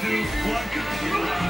two, one.